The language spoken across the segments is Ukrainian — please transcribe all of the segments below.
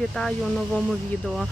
Вітаю у новому відео.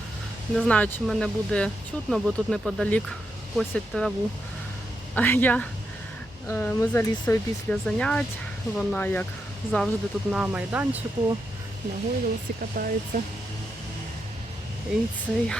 Не знаю, чи мене буде чутно, бо тут неподалік косять траву. А я е, ми за лісою після занять. Вона, як завжди, тут на майданчику, на гойдалці катається. І цей.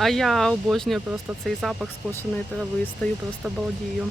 А я обожнюю просто цей запах скошеної трави, стою просто балдію.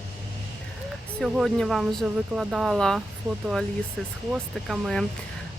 Сьогодні вам вже викладала фото Аліси з хвостиками.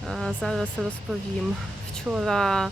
Е, Зараз розповім. Вчора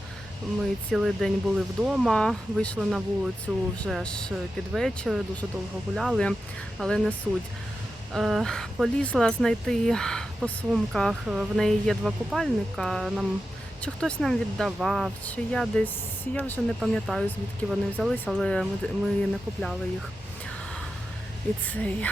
ми цілий день були вдома, вийшли на вулицю вже ж під вечір, дуже довго гуляли, але не суть. Е, Полізла знайти по сумках. В неї є два купальника. Нам чи хтось нам віддавав, чи я десь. Я вже не пам'ятаю, звідки вони взялись, але ми, ми не купляли їх. І цей.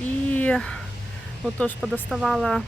І отож подоставала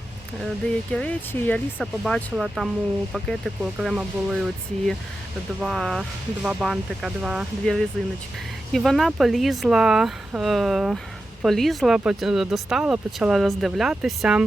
деякі речі, і Аліса побачила там у пакетику окремо були оці два, два бантика, два, дві резиночки. І вона полізла, е, полізла, достала, почала роздивлятися.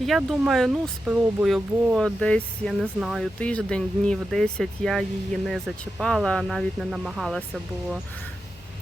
Я думаю, ну спробую, бо десь, я не знаю, тиждень, днів 10 я її не зачіпала, навіть не намагалася, бо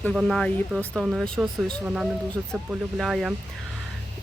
вона її просто не розчосуєш, вона не дуже це полюбляє.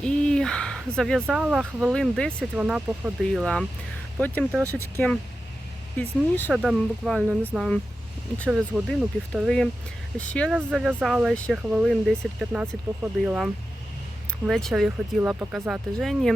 І зав'язала хвилин 10, вона походила. Потім трошечки пізніше, там буквально не знаю, через годину-півтори, ще раз зав'язала, ще хвилин 10-15 походила. Ввечері хотіла показати Жені,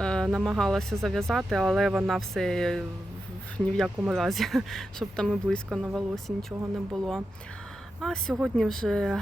е, намагалася зав'язати, але вона все в- ні в якому разі, щоб там і близько на волосі нічого не було. А сьогодні вже е,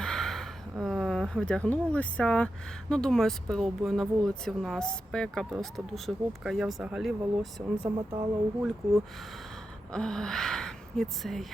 вдягнулися. Ну, думаю, спробую. На вулиці в нас спека, просто дуже губка. Я взагалі волосся он замотала у гульку. Е, і цей.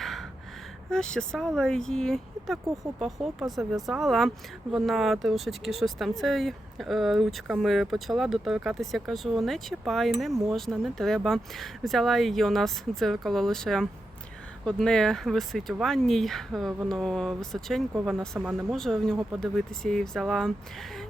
Розчесала її і таку хопа-хопа зав'язала. Вона трошечки щось там цей е, ручками почала доторкатися. Я кажу, не чіпай, не можна, не треба. Взяла її, у нас дзеркало лише одне висить у ванній, е, воно височенько, вона сама не може в нього подивитися. Її взяла,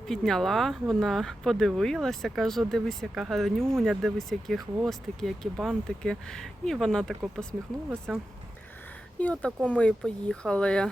підняла, вона подивилася, кажу, дивись, яка гарнюня, дивись, які хвостики, які бантики. І вона тако посміхнулася. І отако ми поїхали. Е,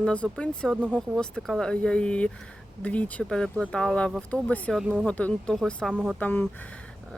На зупинці одного хвостика я її двічі переплетала в автобусі одного того самого там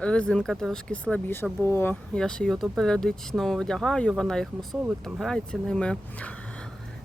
резинка трошки слабіша, бо я ж її то періодично вдягаю, вона їх мусолить, там грається ними.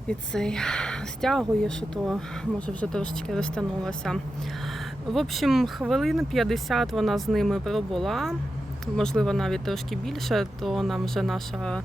І цей стягує, що то може вже трошечки розтягнулася. В общем, хвилин 50 вона з ними пробула, можливо, навіть трошки більше, то нам вже наша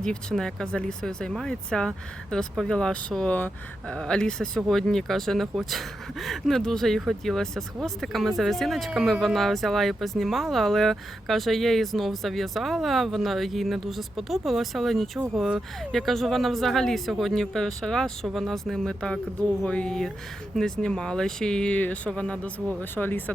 дівчина, яка за лісою займається, розповіла, що е, Аліса сьогодні каже, не хоче, не дуже їй хотілося з хвостиками, з резиночками. Вона взяла і познімала, але каже, я її знов зав'язала. Вона їй не дуже сподобалося, але нічого. Я кажу, вона взагалі сьогодні перший раз, що вона з ними так довго і не знімала. Ще й що вона дозволила, що Аліса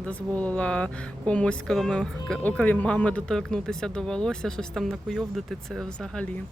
дозволила комусь, крім, окрім мами, доторкнутися до волосся, щось там накуйовдити, це взагалі.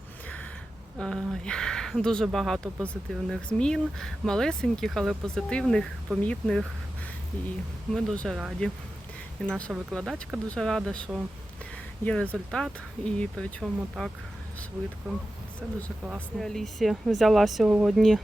Е, Дуже багато позитивних змін, малесеньких, але позитивних, помітних. І ми дуже раді. І наша викладачка дуже рада, що є результат, і причому так швидко. Це дуже класно. Алісі взяла сьогодні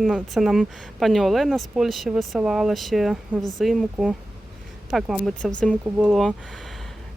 на- Це нам пані Олена з Польщі висилала ще взимку. Так, мабуть, це взимку було.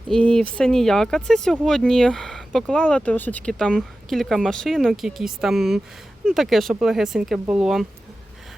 І все ніяк. А це сьогодні поклала трошечки там кілька машинок, якісь там, ну таке, щоб легесеньке було.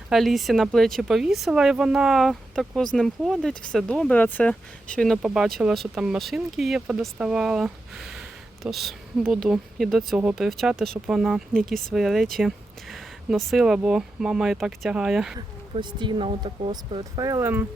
Алісі на плечі повісила, і вона тако з ним ходить, все добре. А Це щойно побачила, що там машинки є, подоставала. Тож буду і до цього привчати, щоб вона якісь свої речі носила, бо мама і так тягає. Постійно отакого з портфелем.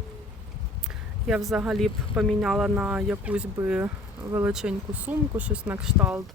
Я взагалі б поміняла на якусь би величеньку сумку, щось на кшталт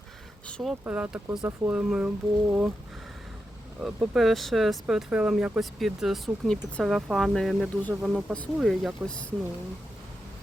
шопера таку за формою, бо, е, по-перше, з портфелем якось під сукні, під сарафани не дуже воно пасує. Якось, ну,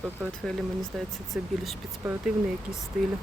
по портфелі, мені здається, це більш під спортивний якийсь стиль.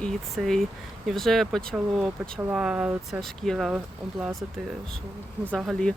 І цей, і вже почало, почала ця шкіра облазити, що взагалі,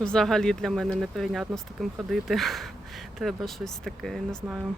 взагалі для мене неприйнятно з таким ходити. Треба щось таке, не знаю,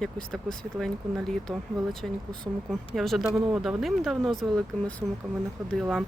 якусь таку світленьку на літо, величеньку сумку. Я вже давно, давним-давно з великими сумками не ходила.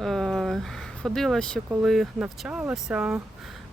Е, ходила ще коли навчалася,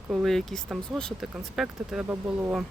коли якісь там зошити, конспекти треба було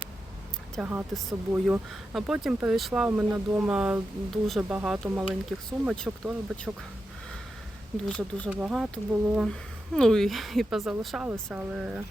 тягати з собою. А потім перейшла у мене вдома дуже багато маленьких сумочок, торбочок. Дуже-дуже багато було. Ну і, і позалишалося, але,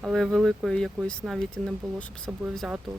але великої якоїсь навіть і не було, щоб з собою взяти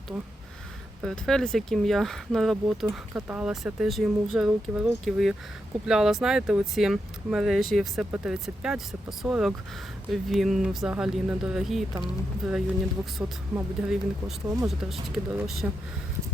портфель, з яким я на роботу каталася, теж йому вже років років і купляла, знаєте, оці мережі все по 35, все по 40. Він взагалі недорогий, там в районі 200, мабуть, гривень коштував, може трошечки дорожче.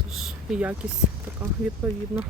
Тож і якість така відповідна.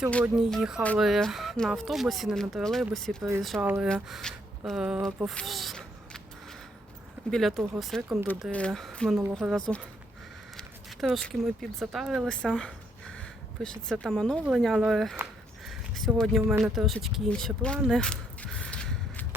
Сьогодні їхали на автобусі, не на тролейбусі, приїжджали е, повз біля того секунду, де минулого разу трошки ми підзатарилися. Пишеться там оновлення, але сьогодні в мене трошечки інші плани.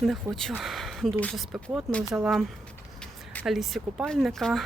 Не хочу дуже спекотно. Взяла Алісі купальника.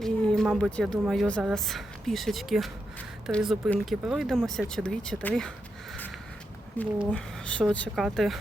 І, мабуть, я думаю, зараз пішечки три зупинки пройдемося, чи дві, чи три. Бо що чекати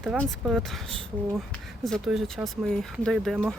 транспорт, що за той же час ми дійдемо,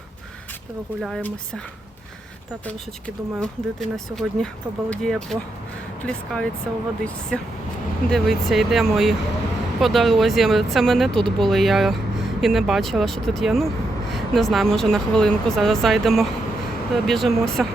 прогуляємося. Та трошечки, думаю, дитина сьогодні побалдіє, попліскається у водичці. Дивіться, йдемо і по дорозі. Це ми не тут були, я і не бачила, що тут є. Ну, не знаю, може на хвилинку зараз зайдемо, біжимося.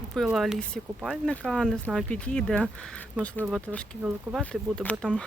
Купила Алісі купальника, не знаю, підійде, можливо, трошки великувати буде, бо там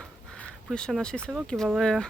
пише на 6 років, але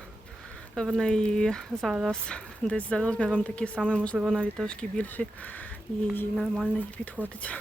в неї зараз десь за розміром такий самий, можливо, навіть трошки більший. Їй нормально їй підходить.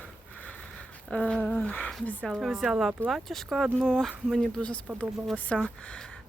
Е, взяла, взяла платьишко одно, мені дуже сподобалося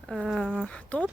е, топ.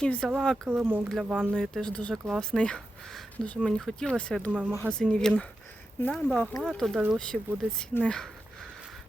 І взяла килимок для ванної, теж дуже класний. Дуже мені хотілося. Я думаю, в магазині він набагато дорожче буде ціни.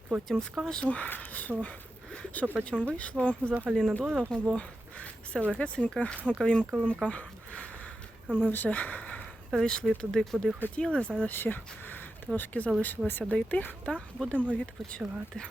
Потім скажу, що, що по чому вийшло. Взагалі недорого, бо все легесеньке, окрім килимка. Ми вже перейшли туди, куди хотіли. Зараз ще трошки залишилося дойти та будемо відпочивати.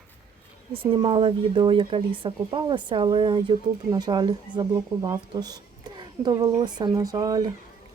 Знімала відео, як Аліса купалася, але Ютуб, на жаль, заблокував. Тож довелося, на жаль,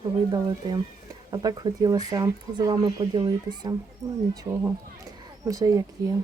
видалити. А так хотілося з вами поділитися. Ну нічого, вже як є.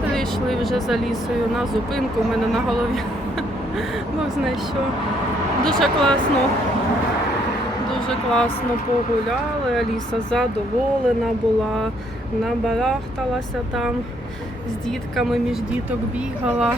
Прийшли вже за лісою на зупинку, у мене на голові. Бог знає що. Дуже класно. Дуже класно погуляли. Аліса задоволена була, набарахталася там з дітками, між діток бігала,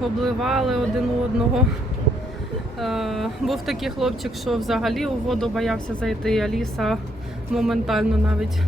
обливали один одного. Е, був такий хлопчик, що взагалі у воду боявся зайти. Аліса моментально навіть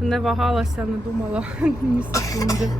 не вагалася, не думала ні секунди.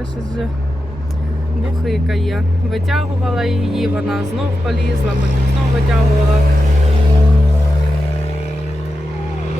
Але щось вже бухикає. Витягувала її, вона знов полізла, потім знов витягувала.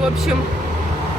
В общем,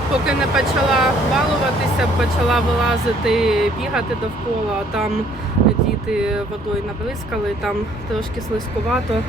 поки не почала балуватися, почала вилазити, бігати довкола, а там діти водою набризкали, там трошки слизькувато.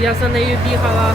Я за нею бігала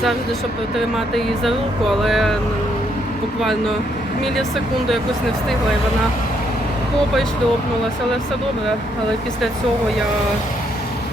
завжди, щоб потримати її за руку, але буквально мілісекунду якусь не встигла і вона попа шльопнулася, але все добре. Але після цього я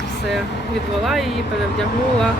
все відвела її, перевдягнула.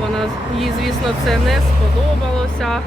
Вона їй, звісно, це не сподобалося.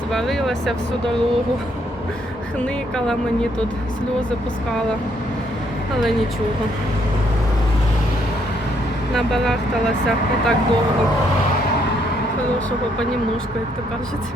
Сварилася всю дорогу, хникала мені тут, сльози пускала, але нічого. Набарахталася і так довго. Хорошого понемножку, як то кажуть.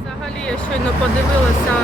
Взагалі я щойно подивилася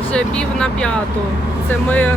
вже пів на п'яту. Це ми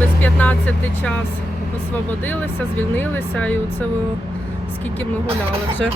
без 15 час освободилися, звільнилися і оце скільки ми гуляли вже.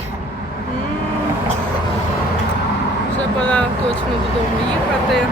Вже пора точно додому їхати.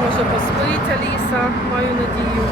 Може поспить Аліса, маю надію.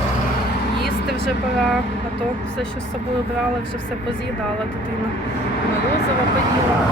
Їсти вже пора, а то все, що з собою брала, вже все поз'їдала дитина. Морозиво поїла.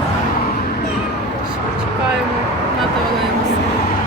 Чекаємо на.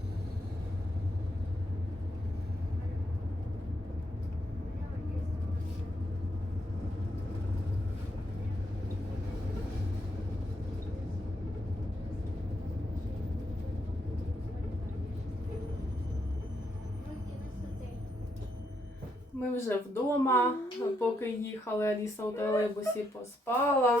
Ми вже вдома, поки їхали, Аліса у тролейбусі поспала.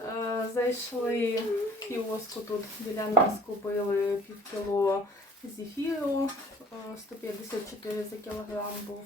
Е, Зайшли в кіоску тут біля нас купили пів кіло зефіру, е, 154 за кілограм був.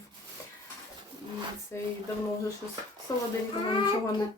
Це і давно вже щось солоденького нічого не,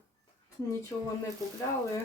нічого не купляли.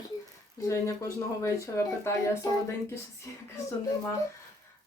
Женя кожного вечора питає, солоденьке щось є, кажу, нема.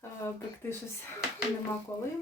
Е, Пекти щось нема коли.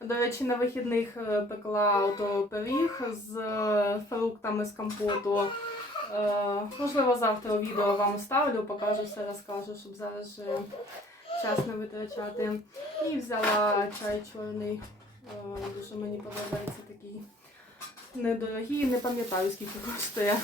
До речі, на вихідних е, пекла пиріг з е, фруктами з компоту. Е, Можливо, завтра відео вам ставлю, покажу все, розкажу, щоб зараз час не витрачати. І взяла чай чорний. Дуже мені подобається такий недорогий, не пам'ятаю скільки коштує.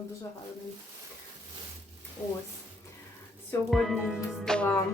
Дуже гарний. Ось. Сьогодні їздила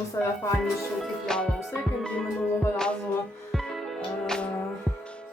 тому сарафані, що купляла у минулого разу. Е,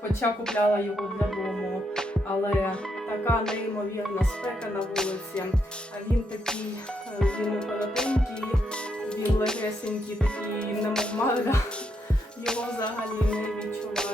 Хоча купляла його для дому, але така неймовірна спека на вулиці. А він такий, е, він коротенький, він легесенький, такий немов марга. Його взагалі не відчуваєш.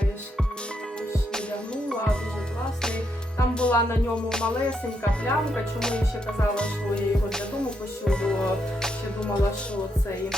Була на ньому малесенька плямка, чому я ще казала, що я його для дому пощу, ще думала, що цей. е,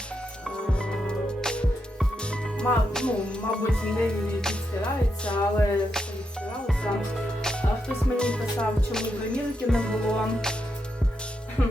ну, мабуть, не відстирається, але все відстиралося. Хтось мені писав, чому примірки не було.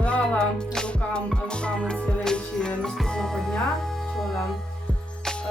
Брала рукам, руками ці речі наступного дня вчора.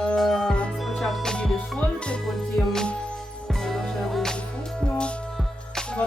Е, спочатку білі шорти, потім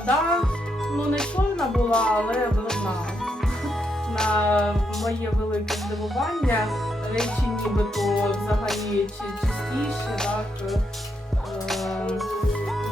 Вода ну не чорна була, але брудна. На моє велике здивування речі нібито взагалі чи- чистіші, так. Е,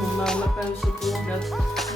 ну, на, на перший погляд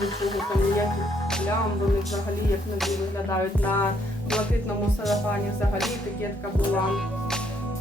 нічого там ніяких плям, вони взагалі як нові виглядають. На блакитному сарафані взагалі етикетка була.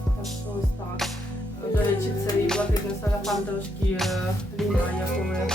Так що ось так. До речі, цей блакитний сарафан трошки е, ліняє, коли,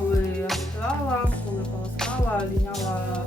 коли брала, коли полоскала, ліняла,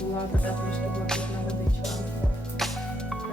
була така трошки блакитна водичка.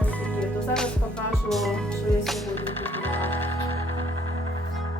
Етикету. Зараз покажу, що я сьогодні купила.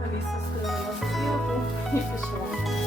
Аліса скинула стрілку і пішла.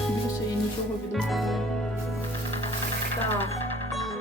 Більше їй нічого відмовляє. Так.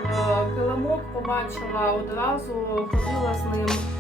Е, Килимок побачила одразу, ходила з ним.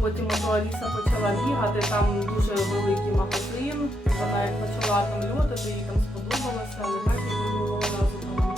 Потім Аліса почала бігати, там дуже великий магазин. Вона як почала там льотати, їй там сподобалося, не так як минулого разу там.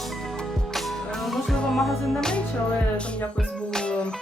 Е, Можливо, магазин не менше, але там якось було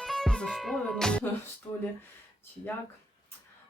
зашторено, що ли, чи як.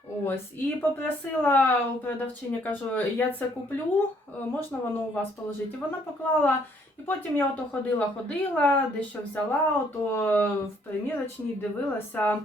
Ось. І попросила у продавчині, кажу, я це куплю, е, можна воно у вас положити. І вона поклала, і потім я ото ходила, ходила, дещо взяла, ото в примірочній дивилася,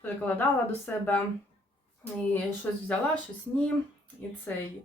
перекладала до себе. І щось взяла, щось ні. І цей.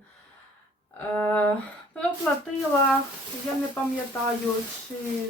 Е, проплатила, я не пам'ятаю, чи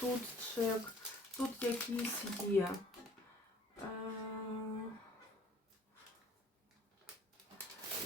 тут чек, тут якийсь є. Е,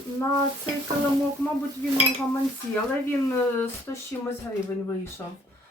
на цей килимок, мабуть, він у гаманці, але він е, 100 чимось гривень вийшов.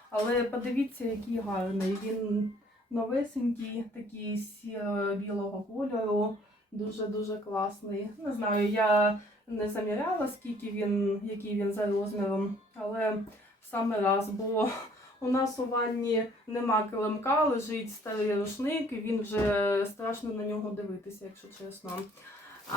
Але подивіться, який гарний. Він новесенький, такий сіро-білого кольору. Дуже-дуже класний. Не знаю, я не заміряла, скільки він, який він за розміром, але саме раз, бо у нас у ванні нема килимка, лежить старий рушник, і він вже страшно на нього дивитися, якщо чесно.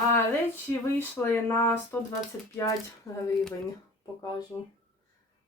А речі вийшли на 125 гривень. Покажу.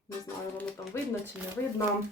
Не знаю, воно там видно чи не видно.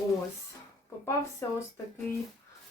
Ось. Попався ось такий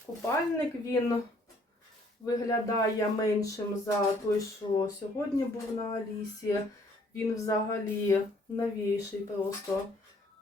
купальник. Він виглядає меншим за той, що сьогодні був на Алісі. Він взагалі новіший просто.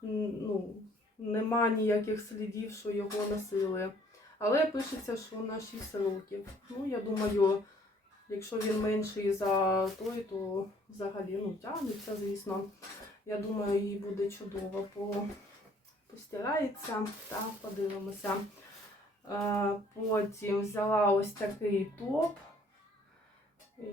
Ну, нема ніяких слідів, що його носили. Але пишеться, що на 6 років. Ну, я думаю, якщо він менший за той, то взагалі ну, тягнеться, звісно. Я думаю, їй буде чудово. По... Постирається та подивимося. Е, Потім взяла ось такий топ.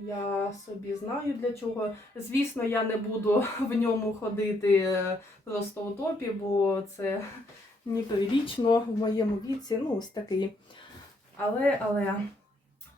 Я собі знаю для чого. Звісно, я не буду в ньому ходити е, просто у топі, бо це неприлічно в моєму віці. Ну, ось такий. Але, але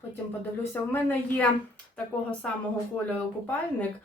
Потім подивлюся. В мене є такого самого кольору купальник,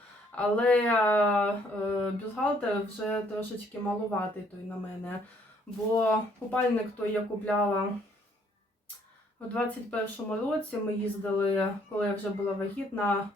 але е, бюстгальтер вже трошечки малуватий той на мене. Бо купальник той я купляла у 21-му році. Ми їздили, коли я вже була вагітна,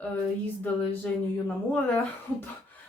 е, їздили з Женєю на море.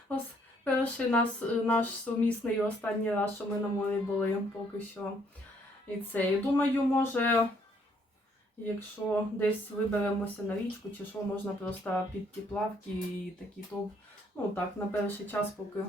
Ось перший нас, наш сумісний останній раз, що ми на морі були поки що. І це. Думаю, може, якщо десь виберемося на річку, чи що, можна просто під ті плавки і такий топ. Ну так, на перший час, поки,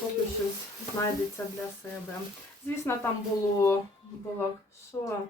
поки щось знайдеться для себе. Звісно, там було була, що,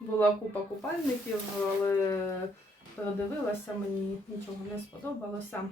була купа купальників, але передивилася, мені нічого не сподобалося.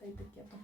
Та й таке то.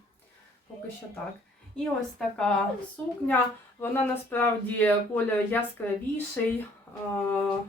Поки що так. І ось така сукня. Вона насправді колір яскравіший, е,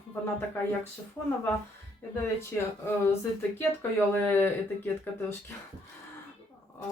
вона така як шифонова. І, до речі, е, з етикеткою, але етикетка трошки е,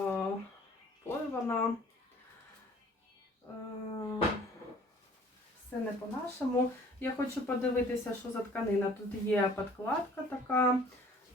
порвана. Все не по-нашому. Я хочу подивитися, що за тканина. Тут є подкладка така,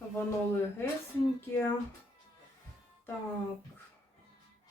воно легесеньке. Так.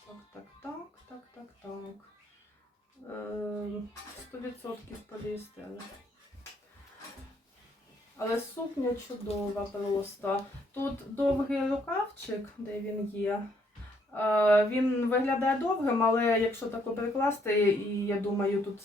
Так, так, так, так, так, так. Е, 100% поліестер. Але сукня чудова просто. Тут довгий рукавчик, де він є. Е, Він виглядає довгим, але якщо тако прикласти, і я думаю, тут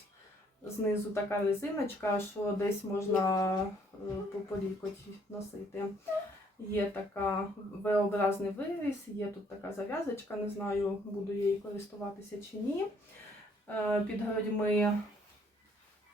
знизу така резиночка, що десь можна е, по полікоті носити. Є така V-образний виріз, є тут така зав'язочка, не знаю, буду її користуватися чи ні. Е, Під грудьми,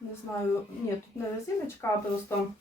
не знаю, ні, тут не резиночка, а просто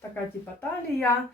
така типа талія.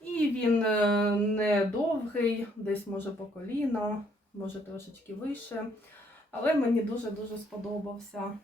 І він е, не довгий, десь може по коліно, може трошечки вище. Але мені дуже-дуже сподобався.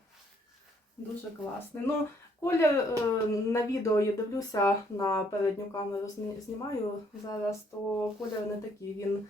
Дуже класний. Ну, Колір е, на відео я дивлюся на передню камеру, знімаю зараз, то колір не такий, він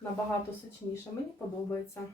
набагато сочніше. Мені подобається.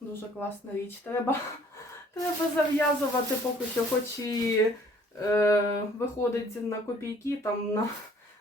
Дуже класна річ. Треба, треба зав'язувати поки що, хоч і е, виходить на копійки, там на,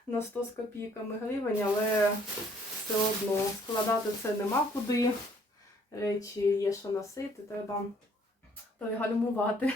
на 100 з копійками гривень, але все одно складати це нема куди. Речі є що носити, треба перегальмувати.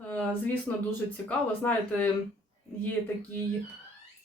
Е, Звісно, дуже цікаво. Знаєте, є такий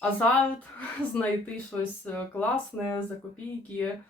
азарт знайти щось е, класне за копійки.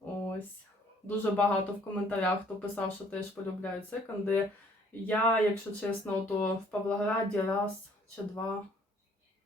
Ось. Дуже багато в коментарях хто писав, що теж полюбляють секонди. Я, якщо чесно, то в Павлограді раз чи два,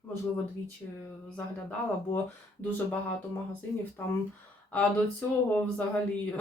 можливо, двічі заглядала, бо дуже багато магазинів там. А до цього взагалі,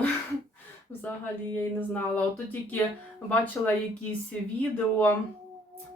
взагалі я й не знала. Ото тільки бачила якісь відео,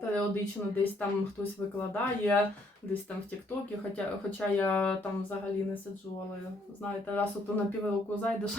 періодично десь там хтось викладає, десь там в Тіктокі, хоча, хоча я там взагалі не сиджу, але знаєте, раз ото на півроку зайдеш.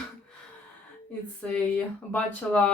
І цей бачила,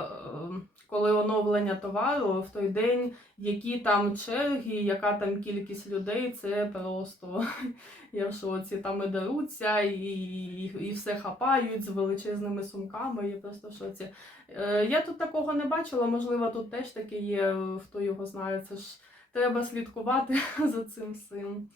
е, коли оновлення товару в той день, які там черги, яка там кількість людей, це просто я в шоці. Там і деруться, і, і, і все хапають з величезними сумками. Я просто в шоці. Е, Я тут такого не бачила, можливо, тут теж таке є, хто його знає. Це ж треба слідкувати за цим всім.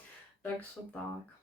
Так що так.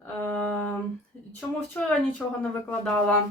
Е, Чому вчора нічого не викладала?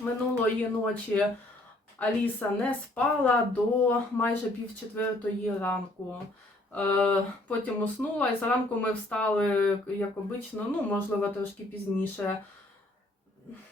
Минулої ночі Аліса не спала до майже пів четвертої ранку. Е, Потім уснула, і зранку ми встали, як обично, ну, можливо, трошки пізніше.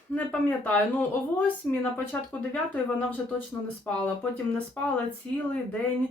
Не пам'ятаю, ну о восьмій, на початку дев'ятої вона вже точно не спала. Потім не спала цілий день.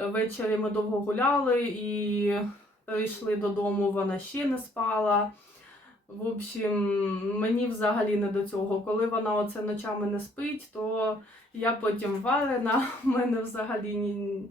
Е, Ввечері ми довго гуляли і прийшли додому, вона ще не спала. В общем, мені взагалі не до цього. Коли вона оце ночами не спить, то я потім варена, в мене взагалі ні,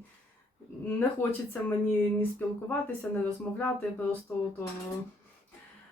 не хочеться мені ні спілкуватися, ні розмовляти. Просто то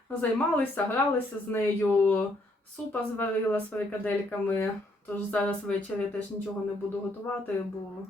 займалися, гралися з нею, супа зварила з фрикадельками. Тож зараз ввечері теж нічого не буду готувати, бо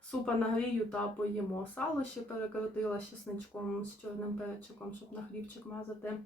супа нагрію та поїмо. Сало ще перекрутила з чесничком, з чорним перчиком, щоб на хлібчик мазати.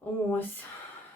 Ось.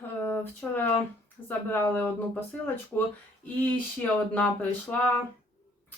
Е, Вчора забрали одну посилочку, і ще одна прийшла.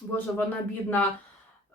Боже, вона бідна.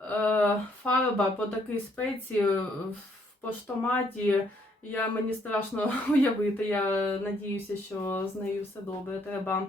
е, фарба по такій спеці в поштоматі. Я мені страшно уявити. Я надіюся, що з нею все добре. Треба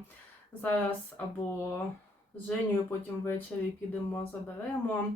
зараз або з Женєю потім ввечері підемо, заберемо.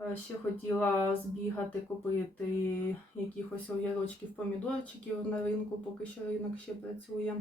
Е, Ще хотіла збігати, купити якихось огірочків, помідорчиків на ринку, поки що ринок ще працює.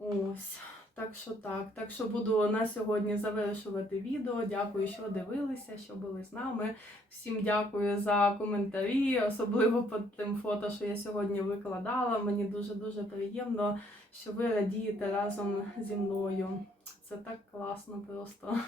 Ось. Так що так. Так що буду на сьогодні завершувати відео. Дякую, що дивилися, що були з нами. Всім дякую за коментарі, особливо під тим фото, що я сьогодні викладала. Мені дуже-дуже приємно, що ви радієте разом зі мною. Це так класно просто.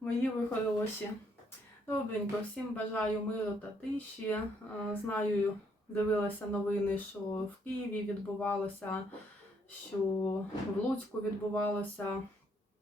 Мої ви хороші. Добренько, всім бажаю миру та тиші. Е, Знаю, дивилася новини, що в Києві відбувалося, що в Луцьку відбувалося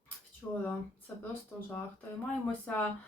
вчора. Це просто жах. Тримаємося,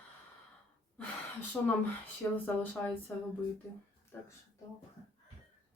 що нам ще залишається робити. Так що так.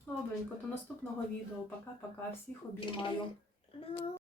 Добренько, до наступного відео. Пока-пока. Всіх обіймаю.